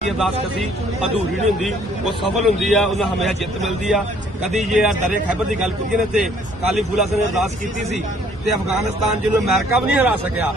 ਅਰਦਾਸ ਕਦੀ ਅਧੂਰੀ ਨਹੀਂ ਹੁੰਦੀ, ਉਹ ਸਫਲ ਹੁੰਦੀ ਆ, ਉਹਨਾਂ ਹਮੇਸ਼ਾ ਜਿੱਤ ਮਿਲਦੀ ਆ। ਕਦੀ ਜੇ ਆ ਦਰੇ ਖੈਬਰ ਦੀ ਗੱਲ ਕੀਤੀ ਨੇ ਤੇ ਕਾਲੀ ਫੂਲਾ ਸਿੰਘ ਨੇ ਅਰਦਾਸ ਕੀਤੀ ਸੀ ਤੇ ਅਫਗਾਨਿਸਤਾਨ ਜਿਹਨੂੰ ਅਮਰੀਕਾ ਵੀ ਨਹੀਂ ਹਰਾ ਸਕਿਆ,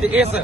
ਤੇ ਇਸ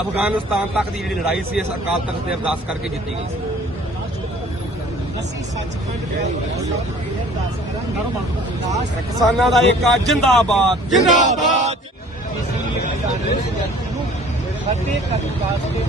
ਅਫਗਾਨਿਸਤਾਨ ਤੱਕ ਦੀ ਜਿਹੜੀ ਲੜਾਈ ਸੀ, ਇਸ ਅਕਾਲ ਤਖਤ ਤੇ ਅਰਦਾਸ ਕਰਕੇ ਜਿੱਤੀ ਗਈ ਸੀ। ਕਿਸਾਨਾਂ ਦਾ ਇੱਕ ਜਿੰਦਾਬਾਦ ਅਰਦਾਸ ਕਰਾਂ ਨਰਮ ਅਰਦਾਸ ਕਿਸਾਨਾਂ ਦਾ ਏਕਾ ਜਿੰਦਾਬਾਦ ਜਿੰਦਾਬਾਦ ਫਤਿਹ ਕਰਤਾਸ ਦੇ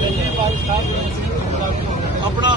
ਜੱਲੇਵਾਲ ਸਾਹਿਬ ਨੂੰ ਅਸੀਂ ਆਪਣਾ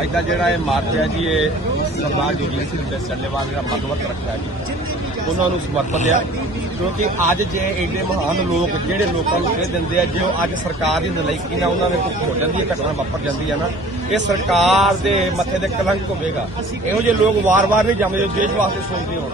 ਅੱਜ ਦਾ ਜਿਹੜਾ ਇਹ ਮਾਰਚ ਹੈ ਜੀ, ਇਹ ਸਰਦਾਰ ਜਗਜੀਤ ਸਿੰਘ ਦੇ ਸੱਲੇਵਾਲ ਜਿਹੜਾ ਮਤਵਤ ਰੱਖਿਆ ਜੀ। ਉਹਨਾਂ ਨੂੰ ਸਮਰਪਿਤ ਆ। ਕਿਉਂਕਿ ਅੱਜ ਜੇ ਏਡੇ ਮਹਾਨ ਲੋਕ, ਜਿਹੜੇ ਲੋਕਾਂ ਨੂੰ ਸੇਧ ਦਿੰਦੇ ਆ, ਜੇ ਉਹ ਅੱਜ ਸਰਕਾਰ ਦੀ ਨਲਾਇਕੀ ਨਾਲ ਉਹਨਾਂ ਦੇ ਕੁਝ ਹੋ ਜਾਂਦੀ ਹੈ, ਘਟਨਾ ਵਾਪਰ ਜਾਂਦੀ ਹੈ ਨਾ, ਇਹ ਸਰਕਾਰ ਦੇ ਮੱਥੇ ਤੇ ਕਲੰਕ ਹੋਵੇਗਾ। ਇਹੋ ਜਿਹੇ ਲੋਕ ਵਾਰ-ਵਾਰ ਨਹੀਂ ਜੰਮਦੇ ਜੋ ਦੇਸ਼ ਵਾਸਤੇ ਸੋਚਦੇ ਹੋਣ।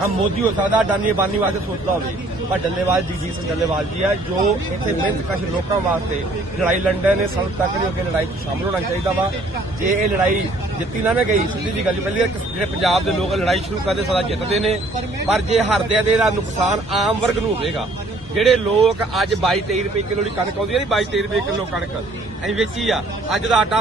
ਹਾਂ, ਮੋਦੀ ਹੋ ਸਕਦਾ, ਅਡਾਨੀ ਬਾਨੀ ਵਾਸਤੇ ਸੋਚਦਾ ਹੋਵੇ, ਪਰ ਡੱਲੇਵਾਲ ਜੀ ਜੀ ਸਿੰਘ ਡੱਲੇਵਾਲ ਜੀ ਆ, ਜੋ ਇੱਥੇ ਮਿਹਨਤ ਕਸ਼ ਲੋਕਾਂ ਵਾਸਤੇ ਲੜਾਈ ਲੰਡੇ ਨੇ, ਸਭ ਤੱਕ ਨਹੀਂ ਅੱਗੇ ਲੜਾਈ 'ਚ ਸ਼ਾਮਲ ਹੋਣਾ ਚਾਹੀਦਾ ਵਾ। ਜੇ ਇਹ ਲੜਾਈ ਜਿੱਤੀ ਨਾ ਨਾ ਗਈ, ਸਿੱਧੀ ਜੀ ਗੱਲ ਪਹਿਲੀ ਤਾਂ ਜਿਹੜੇ ਪੰਜਾਬ ਦੇ ਲੋਕ ਲੜਾਈ ਸ਼ੁਰੂ ਕਰਦੇ ਸਦਾ ਜਿੱਤਦੇ ਨੇ, ਪਰ ਜੇ ਹਾਰਦੇ ਆ ਤੇ ਇਹਦਾ ਨੁਕਸਾਨ ਆਮ ਵਰਗ ਨੂੰ ਹੋਵੇਗਾ, ਜਿਹੜੇ ਲੋਕ ਅੱਜ 22 23 ਰੁਪਏ ਕਿਲੋ ਦੀ ਕਣਕ ਆਉਂਦੀ ਹੈ ਨਹੀਂ 22 23 ਰੁਪਏ ਕਿਲੋ ਕਣਕ। ਐਂ ਵੇਚੀ ਆ। ਅੱਜ ਦਾ ਆਟਾ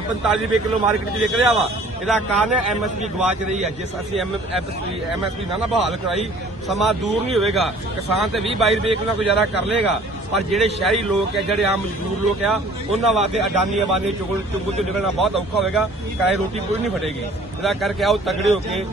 45 ਰੁਪਏ ਕਿਲੋ ਮਾਰਕੀਟ 'ਚ ਵਿਕ ਰਿਹਾ ਵਾ। ਇਹਦਾ ਕਾਰਨ ਹੈ ਐਮਐਸਪੀ ਗਵਾਚ ਰਹੀ ਹੈ ਜਿਸ ਅਸੀਂ ਐਮਐਸਪੀ ਐਮਐਸਪੀ ਨਾ ਨਾ ਬਹਾਲ ਕਰਾਈ, ਸਮਾਂ ਦੂਰ ਨਹੀਂ ਹੋਵੇਗਾ। ਕਿਸਾਨ ਤੇ 20 22 ਰੁਪਏ ਕਿਲੋ ਗੁਜ਼ਾਰਾ ਕਰ ਲੇਗਾ ਪਰ ਜਿਹੜੇ ਸ਼ਹਿਰੀ ਲੋਕ ਹੈ ਜਿਹੜੇ ਆਮ ਮਜ਼ਦੂਰ ਲੋਕ ਆ, ਉਹਨਾਂ ਵਾਸਤੇ ਅਡਾਨੀ ਅਬਾਨੀ ਚੁਗਲ ਚੁਗਲ ਤੋਂ ਨਿਕਲਣਾ ਬਹੁਤ ਔਖਾ ਹੋਵੇਗਾ ਕਾਏ ਰੋਟੀ ਕੋਈ ਨਹੀਂ ਫਟੇਗੀ ਇਹਦਾ ਕਰਕੇ ਆਓ ਤਗੜੇ ਹੋ ਕੇ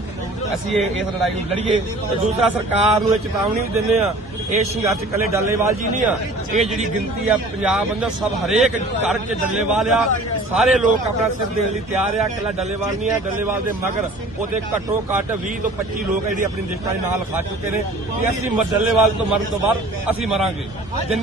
ਅਸੀਂ ਇਸ ਲੜਾਈ ਨੂੰ ਲੜੀਏ। ਤੇ ਦੂਸਰਾ, ਸਰਕਾਰ ਨੂੰ ਇਹ ਚੇਤਾਵਨੀ ਵੀ ਦਿੰਦੇ ਆ ਇਹ ਸੰਘਰਸ਼ ਕੱਲੇ ਡੱਲੇਵਾਲ ਜੀ ਨਹੀਂ ਆ। ਇਹ ਜਿਹੜੀ ਗਿਣਤੀ ਆ, ਪੰਜਾਬ ਅੰਦਰ ਸਭ ਹਰੇਕ ਘਰ 'ਚ ਡੱਲੇਵਾਲ ਆ। ਸਾਰੇ ਲੋਕ ਆਪਣਾ ਸਿਰ ਦੇਣ ਲਈ ਤਿਆਰ ਆ ਕੱਲਾ ਡੱਲੇਵਾਲ ਨਹੀਂ ਆ। ਡੱਲੇਵਾਲ ਦੇ ਮਗਰ ਉਹਦੇ ਘੱਟੋ ਘੱਟ 20 ਤੋਂ 25 ਲੋਕ ਜਿਹੜੀ ਆਪਣੀ ਨਿਸ਼ਠਾ ਦੇ ਨਾਲ ਲਿਖਾ ਚੁੱਕੇ ਨੇ। ਕਿ ਅਸੀਂ ਡੱਲੇਵਾਲ ਤੋਂ ਮਰਨ ਤੋਂ ਬਾਅਦ ਅਸੀਂ ਮਰਾਂਗੇ।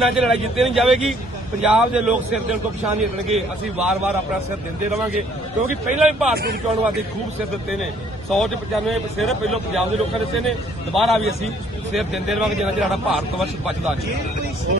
ਜਿੰਨਾ ਚਿਰ ਲੜਾਈ ਜਿੱਤੇ ਨਹੀਂ ਜਾਵੇਗੀ, ਪੰਜਾਬ ਦੇ ਲੋਕ ਸਿਰ ਦੇਣ ਤੋਂ ਪਛਾਣ ਨਹੀਂ ਹਟਣਗੇ। ਅਸੀਂ ਵਾਰ-ਵਾਰ ਆਪਣਾ ਸਿਰ ਦਿੰਦੇ ਰਵਾਂਗੇ, ਕਿਉਂਕਿ ਪਹਿਲਾਂ ਵੀ ਭਾਰਤ ਨੂੰ ਬਚਾਉਣ ਵਾਸਤੇ ਖੂਬ ਸਿਰ ਦਿੱਤੇ ਨੇ। 100 ਚ 95 ਸਿਰ ਪਹਿਲਾਂ ਪੰਜਾਬ ਦੇ ਲੋਕਾਂ ਦਿੱਤੇ ਨੇ, ਦੁਬਾਰਾ ਵੀ ਅਸੀਂ ਸਿਰ ਦਿੰਦੇ ਰਵਾਂਗੇ, ਜਿੰਨਾ ਚਿਰ ਸਾਡਾ ਭਾਰਤ ਵਰਸ਼ ਬਚਦਾ ਨਹੀਂ।